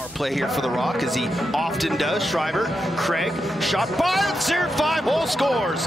Power play here for the Rock, as he often does. Schreiber, Craig, shot fired, five hole scores.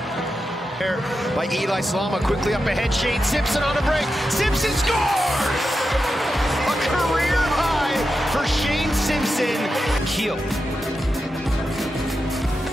By Eli Salama, quickly up ahead. Shane Simpson on a break. Simpson scores! A career high for Shane Simpson. Keel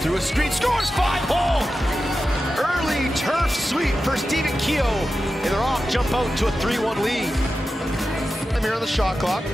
through a screen, scores five hole. Early turf sweep for Stephen Keogh, and the Rock jump out to a 3-1 lead. I'm here on the shot clock.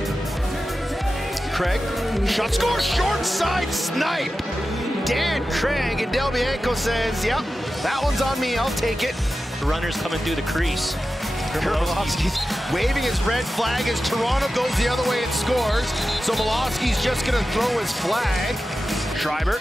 Craig, shot score, short side snipe. Dan Craig and Del Bianco says, yep, that one's on me, I'll take it. The runner's coming through the crease. Kermalowski's waving his red flag as Toronto goes the other way and scores. So Malowski's just gonna throw his flag. Schreiber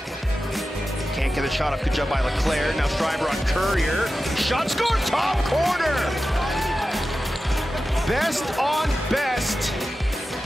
can't get a shot off. Good job by LeClaire. Now Schreiber on Currier. Shot score, top corner. Best on best.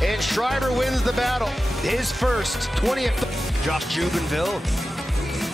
And Schreiber wins the battle. His first, 20th. Josh Jubenville.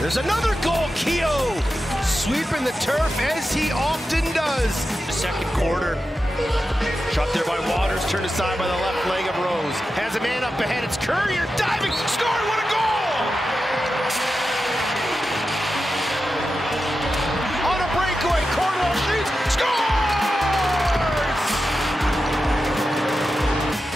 There's another goal. Keogh sweeping the turf as he often does. The second quarter. Shot there by Waters, turned aside by the left leg of Rose. Has a man up ahead. It's Currier diving.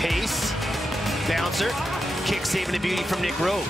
Pace. Bouncer. Kick saving the beauty from Nick Rose.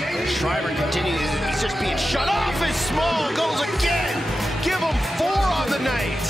And Schreiber continues. He's just being shut off as small goes again. Give him four on the night.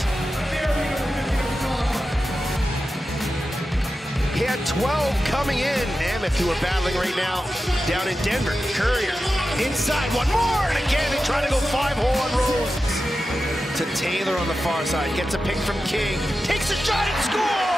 He had 12 coming in. Mammoth, who are battling right now down in Denver. Currier inside, one more, and again they try to go five hole on Rose. To Taylor on the far side, gets a pick from King, takes a shot and scores!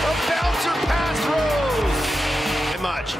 A bouncer past Rose. And much.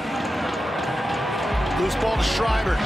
Loose ball to Schreiber.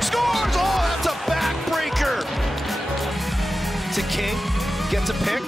Scores! Oh, that's a backbreaker. To King, gets a pick.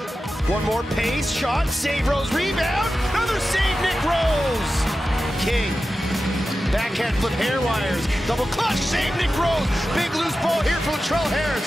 One more pace, shot, save Rose, rebound. Another save, Nick Rose. King, backhand flip hair wires. Double clutch, save Nick Rose. Big loose ball here for Latrell Harris.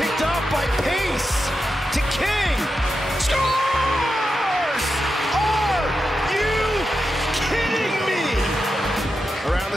Picked off by Pace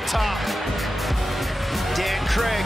top. Dan Craig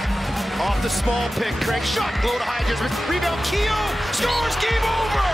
off the small pick. Craig shot, low to high adjustment. Rebound, Keogh scores, game over!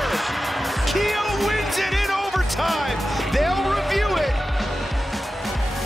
Keogh wins it in overtime. They'll review it.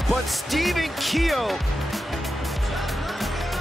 But Stephen Keogh,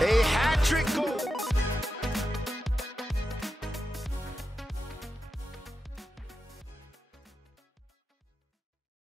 a hat trick goal.